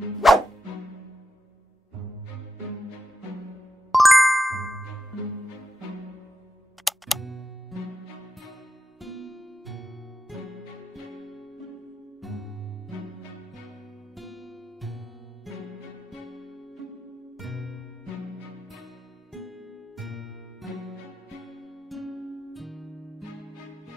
Bye.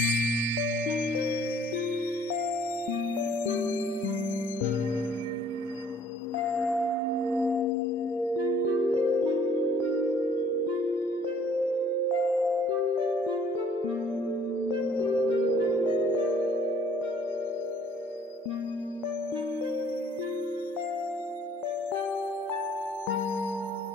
Música